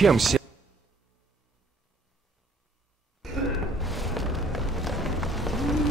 Чем се...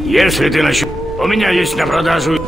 Если ты насчет... У меня есть на продажу...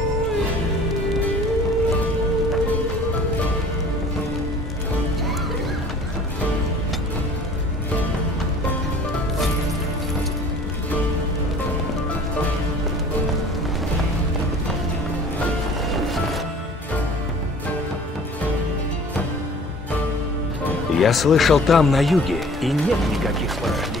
Я слышал, там, на юге, и нет никаких порождений.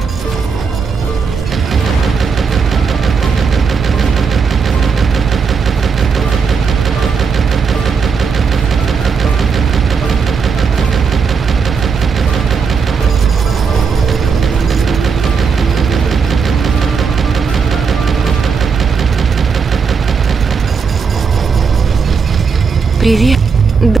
Привет. Да.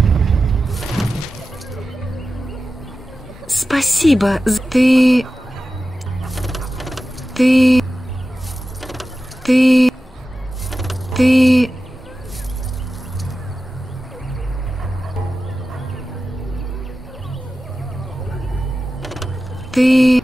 Спасибо. Ты... Ты... Ты... Ты... Ты...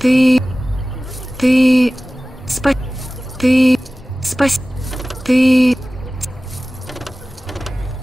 Ты... Ты... Спа... Ты... Спас... Ты...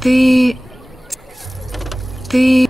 Ты... Ты...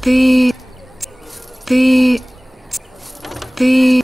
Ты... Ты... Ты...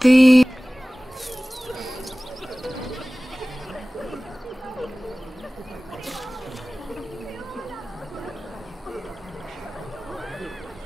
Ты...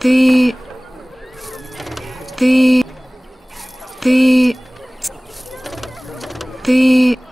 Ты... Ты... Ты... Ты...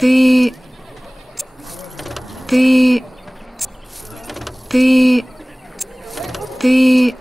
Ты... Ты... Ты... Ты...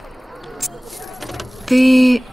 Ты...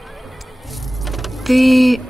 Ты...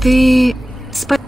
Ты... Спа...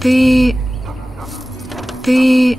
Ты... Ты...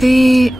Ты...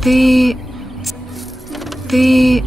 Ты... Ты...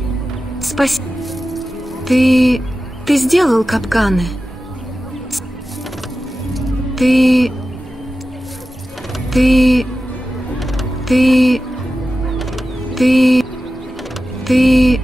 Спаси... Ты... Ты сделал капканы. Ты... Ты... Ты... Ты... Ты...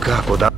Как уда...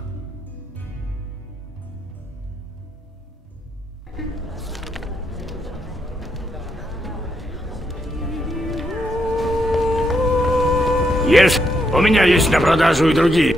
Ешь. У меня есть на продажу и другие.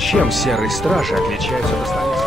Чем серые стражи отличаются от остальных?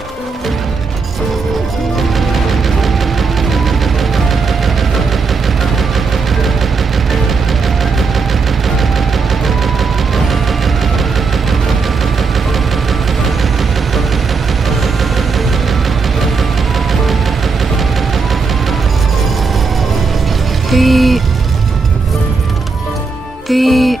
Ты...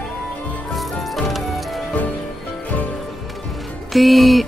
Ты...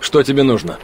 Что тебе нужно?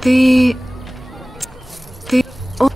Ты... Ты... О...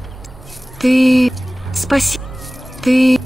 Ты... Спаси... Ты...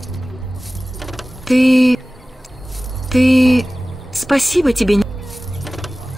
Ты... Ты... Спасибо тебе.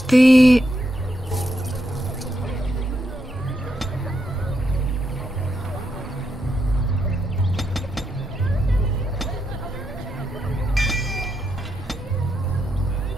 Ты...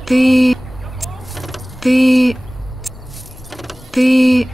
Ты... Ты... Ты...